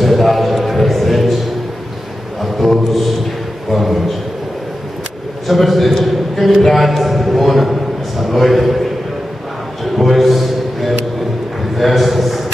sociedade presente, a todos, boa noite. Senhor presidente, o que me traz essa tribuna essa noite, depois né, de diversas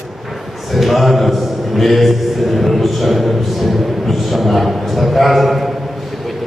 semanas e meses sendo posicionado nesta casa,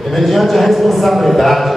é mediante a responsabilidade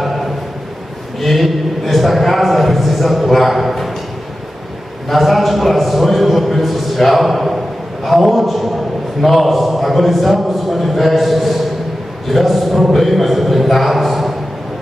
que esta casa precisa atuar nas articulações do movimento social, nós agonizamos com diversos, diversos problemas enfrentados,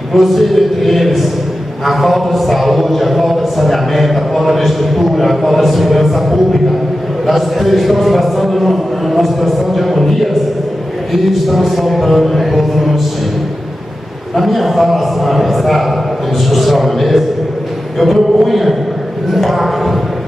inclusive entre eles a falta de saúde, a falta de saneamento, a falta de estrutura, a falta de segurança pública. Nós estamos passando numa situação de agonias e estamos faltando um pouco no município. Na minha fala semana passada, em discussão na mesa, eu propunha um pacto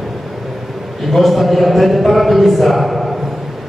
e gostaria até de parabenizar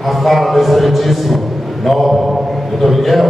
a fala do excelentíssimo nobre, doutor Miguel,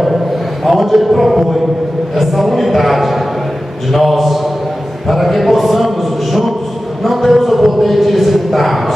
onde ele propõe essa unidade de nós, para que possamos juntos, não temos o poder de executarmos,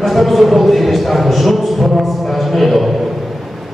mas temos o poder de estarmos juntos por uma cidade melhor,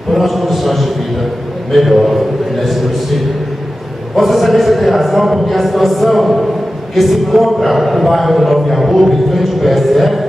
por umas condições de vida melhor nesse município. Vossa Excelência tem razão, porque a situação que se encontra no bairro do Novo Iambu, em frente ao PSF,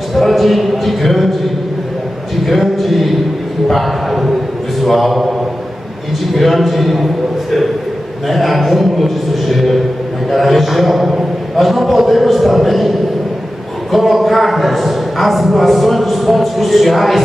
está de, de, grande, de grande impacto visual e de grande né, acúmulo de sujeira naquela região. Nós não podemos também colocar-nos as situações dos pontos cruciais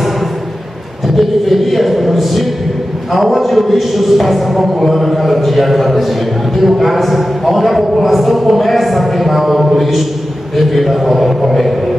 de periferias do município, aonde o lixo está se acumulando cada dia, cada dia. Tem lugares onde a população começa a queimar o lixo devido à falta de coleta.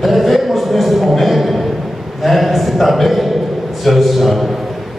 Devemos, nesse momento, né, se também, senhores,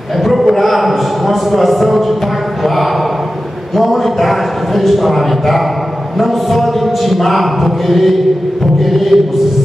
é procurarmos uma situação de pactuar, uma unidade de frente parlamentar, não só de intimar por querer, por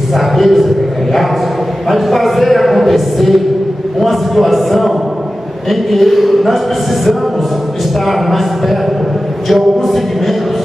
saber os secretariados, mas de fazer acontecer uma situação em que nós precisamos estar mais perto de alguns segmentos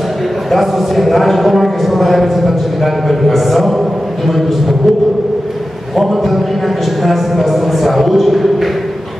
da sociedade, como a questão da representatividade da educação, que muito nos preocupa, como também na situação de saúde,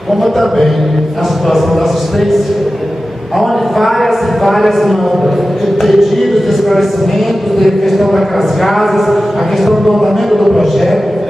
como também a situação da assistência, onde várias e várias pedidos de esclarecimentos, de questão daquelas casas, a questão do andamento do projeto,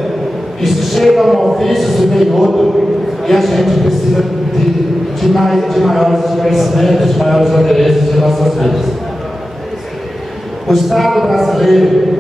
se chega um ofício, se vem outro, e a gente precisa de, de, mais, de maiores esclarecimentos, de maiores adereços em nossas vidas. O Estado brasileiro,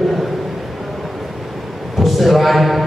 por ser laico,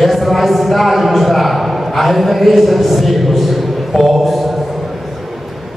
essa laicidade nos dá a referência de sermos povos,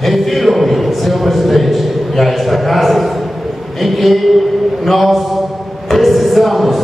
refiro-me, senhor presidente, e a esta casa, em que nós precisamos,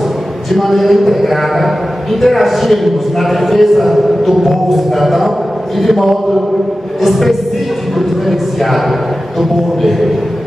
de maneira integrada, interagirmos na defesa do povo cidadão e de modo específico, diferenciado do povo negro.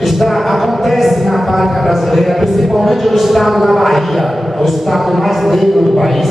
Está, acontece na pátria brasileira, principalmente no estado da Bahia, o estado mais negro do país,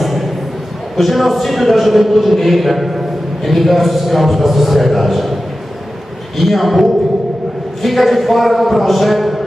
o genocídio da juventude negra em diversos campos da sociedade. E Ambu fica de fora no projeto,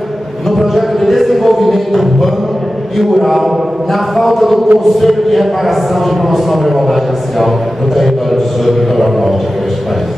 no projeto de desenvolvimento urbano e rural, na falta do Conselho de Reparação de Promoção da Igualdade Racial no território do sul e litoral norte deste país.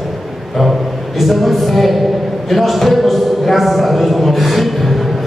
Então, isso é muito sério. E nós temos, graças a Deus, no município,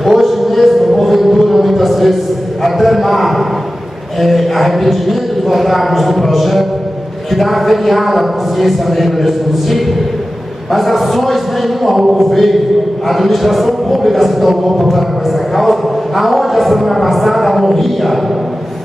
hoje mesmo, porventura, muitas vezes, até má é, arrependimento de votarmos no projeto que dá averiada à consciência negra desse município, mas ações nenhuma ao governo, a administração pública se tomou por com essa causa, aonde a semana passada morria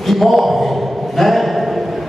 e morre, né?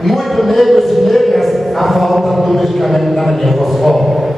Muito negros e negras a falta do medicamento da linha fosfórica.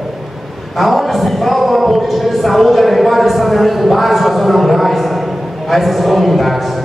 Aonde se falta uma política de saúde adequada e saneamento básico às zonas rurais, a essas comunidades.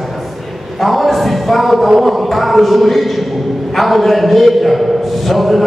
Aonde se falta um amparo jurídico, a mulher negra sofre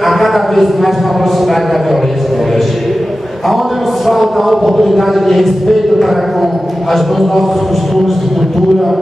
a cada vez mais uma velocidade da violência Oeste. Aonde nos falta a oportunidade de respeito para com os nossos costumes de cultura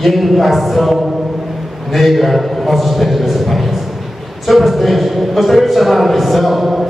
e educação negra consistente nesse país. Senhor presidente, gostaria de chamar a atenção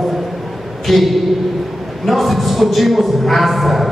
que não se discutimos raça,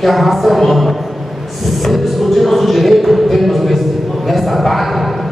que a raça é humana se discutirmos o direito que temos nesse, nessa pátria,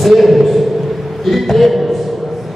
sermos e de termos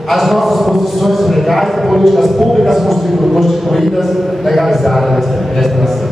as nossas posições legais e políticas públicas constituídas, legalizadas nesta, nação.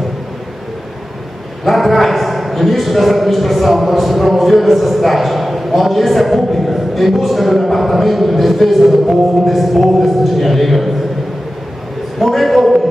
Lá atrás, no início dessa administração, quando se promoveu nessa cidade uma audiência pública em busca do Departamento de Defesa do Povo, desse povo, dessa etnia negra, momento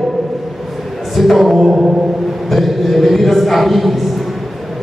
se tomou medidas cabíveis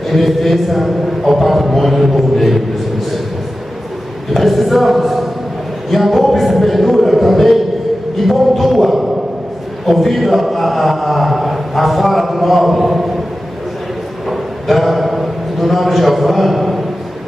em defesa ao patrimônio do povo negro desse município. E precisamos, em Ambubis e Perdura também, e pontua, ouvindo a, a, a, a fala do nobre, da, do nobre Giovanni,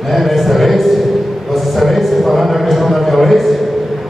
né, na excelência, Vossa Excelência, falando da questão da violência,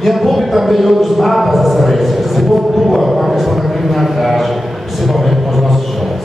e Ambubis também outros mapas, Excelência, se pontua com a questão da criminalidade, principalmente com os nossos jovens.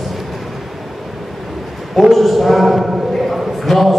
Hoje o Estado, nós,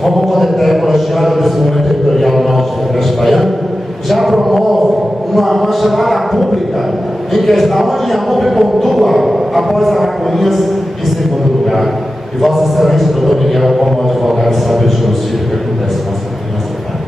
como Codeté Colegiado do Desenvolvimento Territorial Norte do Baiano, já promove uma, uma chamada pública em questão onde a PUB pontua após a Araconhas em segundo lugar. E Vossa Excelência, doutor Miguel, como advogado, sabe o que acontece com nossa cidade.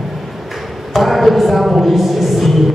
Parabenizar a polícia, sim,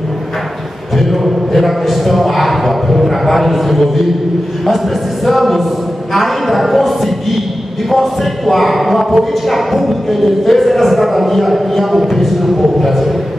pelo, pela questão água, pelo trabalho desenvolvido, mas precisamos ainda conseguir e conceituar uma política pública em defesa da cidadania em abupense do povo brasileiro.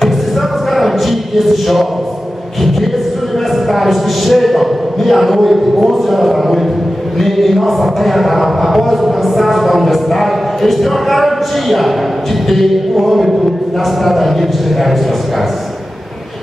Precisamos garantir que esses jovens, que, que esses universitários que chegam meia-noite, 11 horas da noite, em nossa terra, após o cansaço da universidade, eles têm uma garantia de ter o âmbito da cidadania de chegar em suas casas.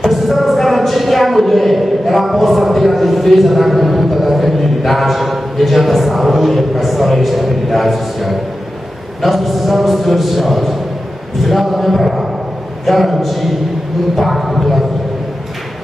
Precisamos garantir que a mulher ela possa ter a defesa da conduta da feminilidade mediante a saúde, a educação e a estabilidade social. Nós precisamos, senhores e senhores, no final da minha palavra, garantir um pacto pela vida.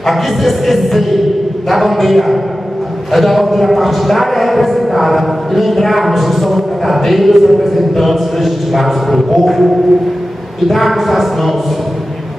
Aqui se esquecer da bandeira, da bandeira partidária representada e lembrarmos que somos verdadeiros representantes legitimados pelo povo e darmos as mãos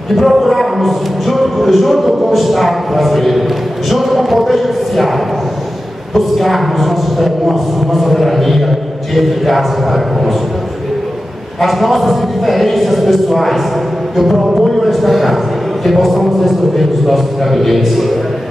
e procurarmos, junto, junto com o Estado brasileiro, junto com o Poder Judiciário, buscarmos uma, uma soberania de eficácia para o nosso povo. As nossas indiferenças pessoais, eu proponho esta casa, que possamos resolver nos nossos gabinetes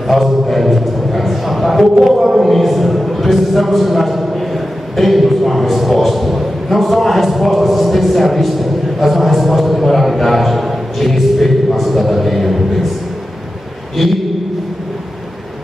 aos internos desta casa. O povo agoniza, precisamos que nós demos uma resposta. Não só uma resposta assistencialista, mas uma resposta de moralidade, de respeito à cidadania burguesa. E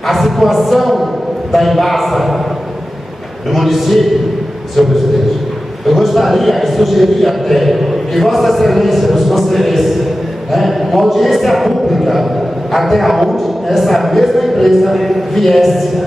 a situação da Embaça no município, senhor presidente, eu gostaria e sugeria até que Vossa Excelência nos concedesse né, uma audiência pública até onde essa mesma empresa viesse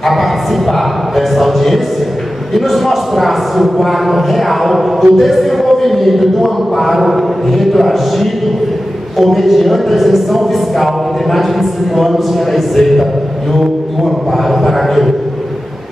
a participar dessa audiência e nos mostrasse o quadro real do desenvolvimento do amparo retroagido ou mediante a isenção fiscal, que tem mais de 25 anos que era isenta do, do amparo para aquilo.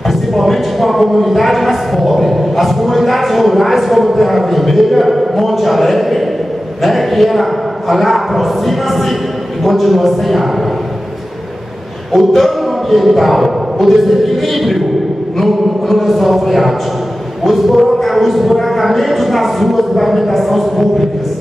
Principalmente com a comunidade mais pobre. As comunidades rurais, como Terra Vermelha, Monte Alegre, né, que ela, ela aproxima-se e continua sem água. O dano ambiental, o desequilíbrio no, no lençol freático, os esburacamentos nas ruas de pavimentações públicas.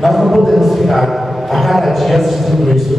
Nós não podemos ficar a cada dia assistindo isso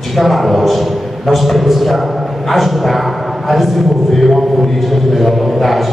de camarote. Nós temos que ajudar a desenvolver uma política de melhor qualidade.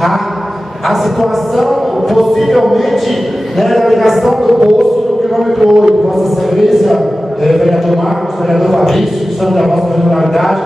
A, a situação, possivelmente, né, da ligação do poço no quilômetro 8, Vossa Excelência é, vereador Marcos, vereador Fabrício, que são da nossa regionalidade,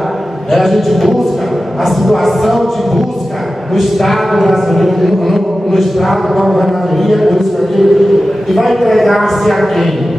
né, a gente busca a situação de busca no Estado brasileiro, no, no Estado, com a governadoria, por isso aqui, e vai entregar-se a quem?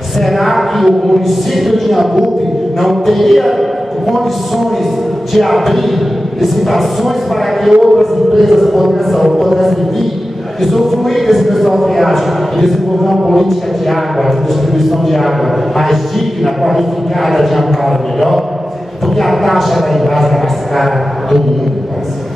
Será que o município de Inhabupe não teria condições de abrir licitações para que outras empresas pudessem, pudessem vir usufruir desse pessoal friagem e desenvolver uma política de água, de distribuição de água mais digna, qualificada, de amparo melhor, porque a taxa da invasão é mais cara do mundo, parceiro.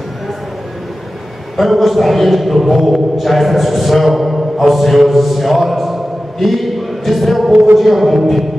Então eu gostaria de propor já essa discussão aos senhores e senhoras e dizer ao povo de Ambupe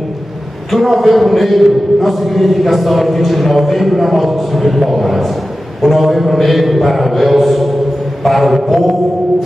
que o novembro negro não significa só o 20 de novembro na morte do Silvio Palmares. O novembro negro para o Elcio, para o povo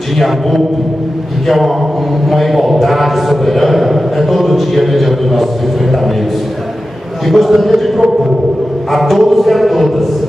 de Inhambu, que quer uma, uma igualdade soberana, é todo dia mediante os nossos enfrentamentos. E gostaria de propor a todos e a todas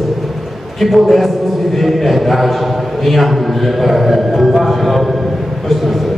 que pudéssemos viver em liberdade, em harmonia para com o povo. Pois não,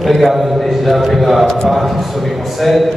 Obrigado desde já pela parte que o senhor me concede.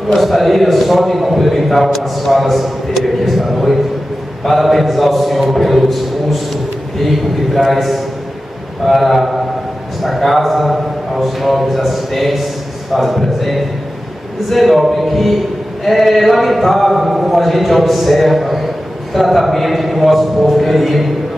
Eu gostaria só de complementar algumas falas que teve aqui esta noite, parabenizar o senhor pelo discurso rico que traz para esta casa, aos nobres assistentes que se fazem presente. Dizer, nobre, que é lamentável como a gente observa o tratamento do nosso povo querido.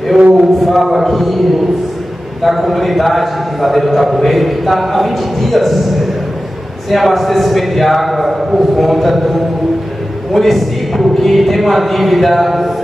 Eu falo aqui da comunidade de Ladeira Tabuleiro, que está há 20 dias sem abastecimento de água por conta do município que tem uma dívida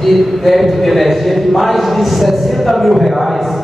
de débito de energia de mais de 60 mil reais.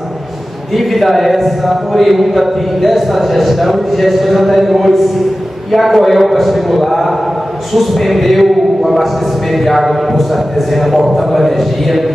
Dívida essa oriunda de, dessa gestão e de gestões anteriores. E a Goelpa chegou suspendeu o abastecimento de água no poço artesiano, cortando a energia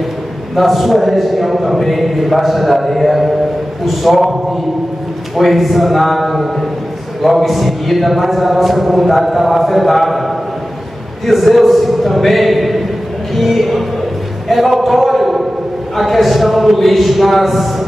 na sua região também, de Baixa da Areia, o sorte foi sanado logo em seguida, mas a nossa comunidade está lá afetada. Dizer o também que é notório a questão do lixo nas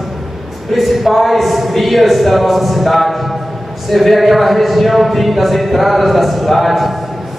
principais vias da nossa cidade. Você vê aquela região de, das entradas da cidade,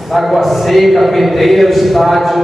Água Seca, Pedreiro, Estádio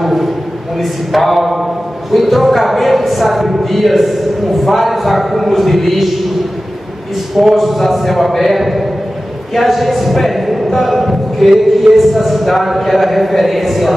Municipal, o entrocamento de sabidias com vários acúmulos de lixo expostos a céu aberto, que a gente se pergunta por que, que essa cidade, que era referência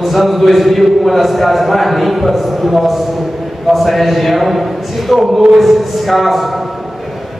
nos anos 2000 como uma das cidades mais limpas do nosso nossa região, se tornou esse descaso.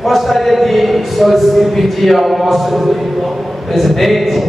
Gostaria de solicitar pedir ao nosso presidente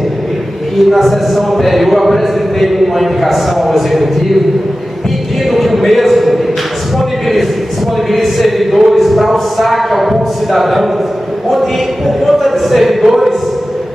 que na sessão anterior apresentei uma indicação ao executivo pedindo que o mesmo disponibilize, disponibilize servidores para o saque ao ponto cidadão, onde, por conta de servidores,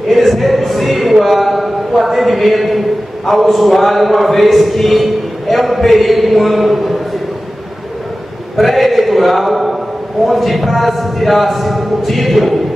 eles reduziram a, o atendimento ao usuário, uma vez que é um período, um ano pré-eleitoral, onde para se tirar o título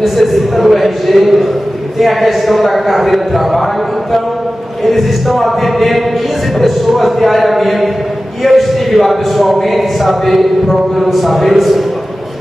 necessita do RG, tem a questão da carteira de trabalho, então eles estão atendendo 15 pessoas diariamente. E eu estive lá pessoalmente, saber, procurando saber,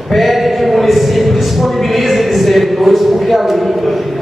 pede que o município disponibilize de servidores, porque ali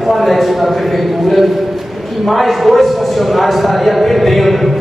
o anexo da prefeitura, que mais dois funcionários estariam atendendo,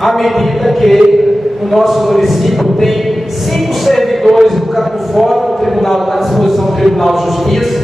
à medida que o nosso município tem cinco servidores no campo fora, no tribunal, à disposição do Tribunal de Justiça,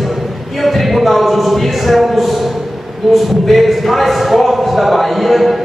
e o Tribunal de Justiça é um dos dos poderes mais fortes da Bahia,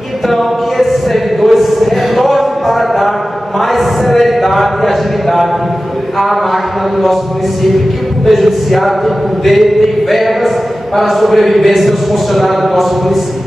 então que esses servidores retornem para dar mais celeridade e agilidade à máquina do nosso município, que o Poder Judiciário tem poder, tem verbas para a sobrevivência dos funcionários do nosso município.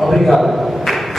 Obrigado.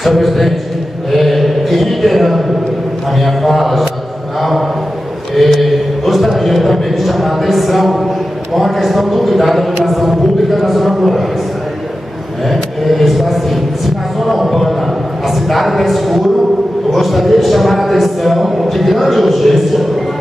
Senhor presidente, é, reiterando a minha fala já no final, é, gostaria também de chamar a atenção com a questão do cuidado da iluminação pública nas zonas rurais. É, é, assim, se na zona urbana a cidade está escuro, eu gostaria de chamar a atenção de grande urgência,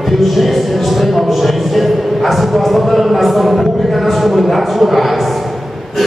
de urgência, de extrema urgência, a situação da iluminação pública nas comunidades rurais.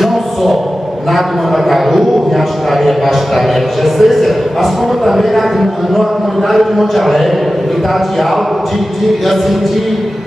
Não só na Mandacaru, em Astaria, Bastaria, mas como também na, comunidade de Monte Alegre, que está de alto, de, de, assim, de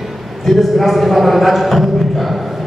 de desgraça de fatalidade pública.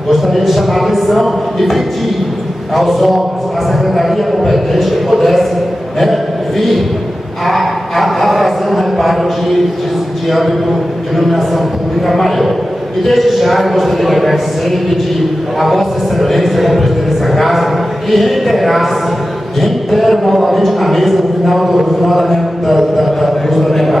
Gostaria de chamar a atenção e pedir aos órgãos, à secretaria competente que pudesse né, vir a, a, a, fazer um reparo de, de, de âmbito de iluminação pública maior. E desde já gostaria de agradecer e pedir a Vossa Excelência, como presidente dessa casa, que reiterasse, reitero novamente na mesa, no final, do, no final da, da, da, da, minha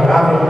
palavra,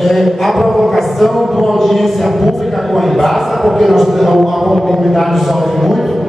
é, a provocação de uma audiência pública com a Embasa, porque nós, a comunidade sofre muito,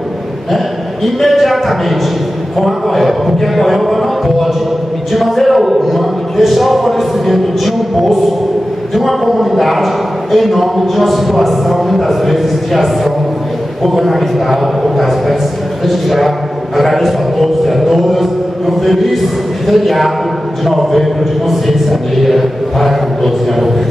né? imediatamente com a Coelba, porque a Coelba não pode, de maneira alguma, deixar o fornecimento de um poço, de uma comunidade, em nome de uma situação, muitas vezes, de ação governamental, ou caso parecido. Desde já, agradeço a todos e a todas, um feliz feriado de novembro de consciência negra Pai,